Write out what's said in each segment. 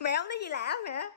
Mẹ không thấy gì lạ mẹ?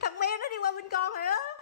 Thằng Mel nó đi qua bên con rồi á.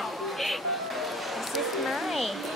This is mine.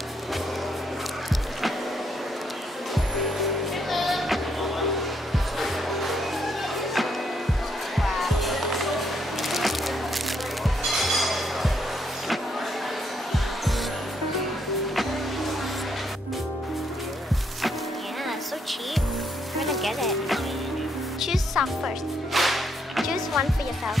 Yourself.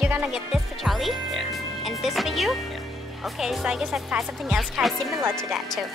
You're gonna get this for Charlie? Yeah. And this for you? Yeah. Okay, so I guess I find something else kind of similar to that too.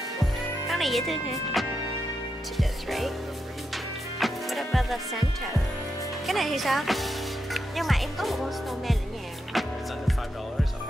Cái này dễ thương hả? To this, right? What about the center? Cái này thì sao? Nhưng mà em có một con snowman ở nhà. It's under five dollars. I'll,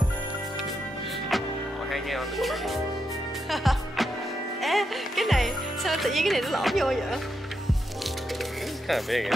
I'll hang it on the tree. Ê, cái này, sao tự nhiên cái này nó lõm vô vậy? Kind of big,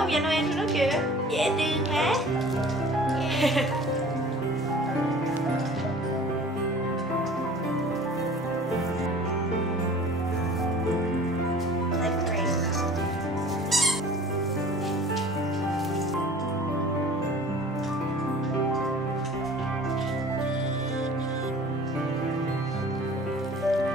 không sơi cái ông già Noel nó kìa. Dễ thương quá.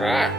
Fat?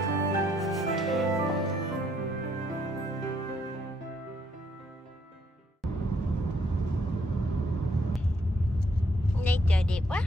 Đây trời đẹp quá.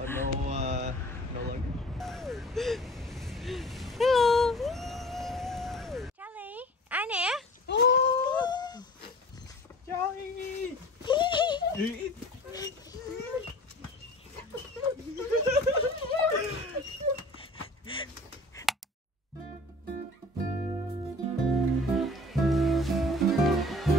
Oh no, uh, no luggage. Hello. Charlie, ai nè? Yay!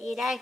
Vậy gì đây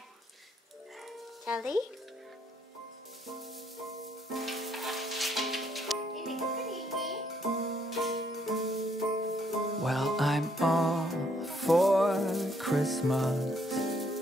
Charlie Cái này có cái gì nhỉ? Well, I'm all for Christmas.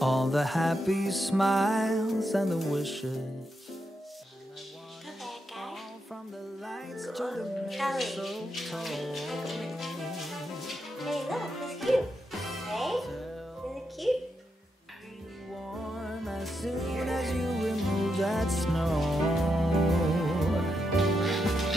All the happy smiles and the wishes.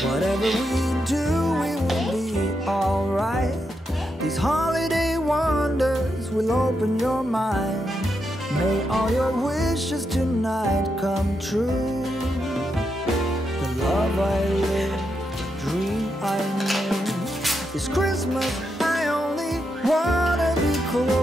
Whatever we do, we will be alright. These holiday wonders will open your mind. May all your wishes tonight come true. The love I live, the dream I know. It's Christmas, I only wanna be close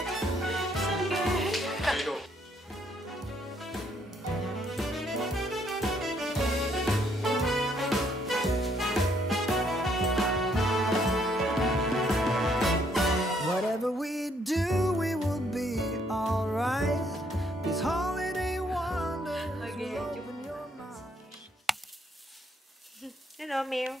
Mèo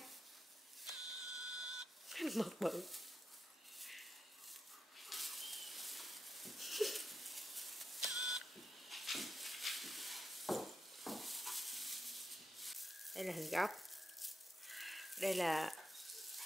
Mật bự Đây là hình gốc Đây là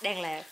Đang làm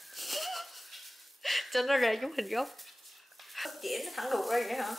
Cho nó ra giống hình gốc Chỉ nó thẳng đục ra vậy hả?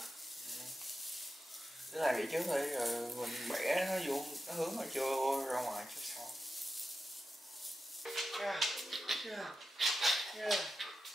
Tức là vậy trước thôi rồi mình bẻ nó vô nó hướng mà chưa ra ngoài chưa sao yeah. Yeah. Yeah.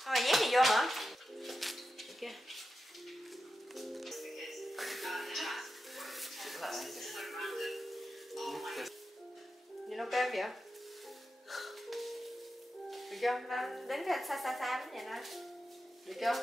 Thôi nhét thì vô hả? Ok Chỉnh lại Nhìn ok không vậy? Được chưa? Nó đến ra xa xa xa đến vậy nè Được chưa?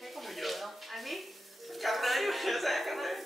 Thấy có bình thường không? Ai biết? cắm đấy sẽ cắm đấy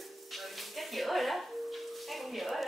Cách giữa rồi đó Thấy cũng giữa rồi đó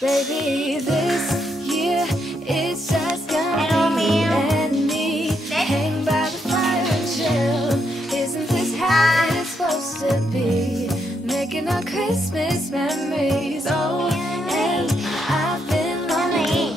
Baby, this year it's just gonna Hello, be you and me. Hang by the fire and chill. Isn't this how it's supposed to be? Making our Christmas memories. Oh, and I've been to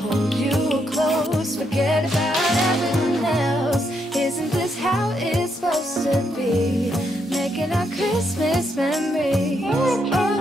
hold you close. Forget about everyone else. Isn't this how it's supposed to be? Making our Christmas memories. Oh.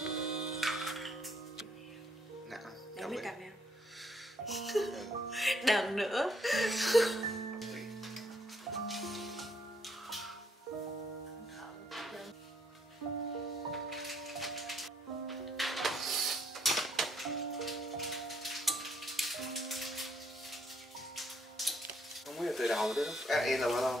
Lúc à, em là bao lâu?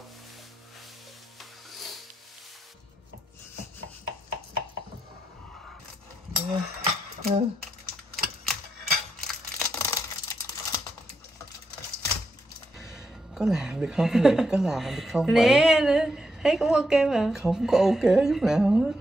Có làm được không? Vậy có làm được không vậy nè thấy cũng ok mà. Không có ok chút nào hết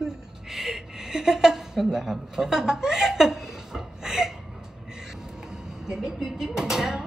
có làm được không vậy? vậy biết chưa chín làm sao?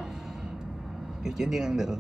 Điều chính điên ăn được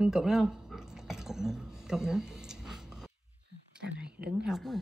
cưng cục nữa không? Cũng cục nữa. Thằng này đứng hóng rồi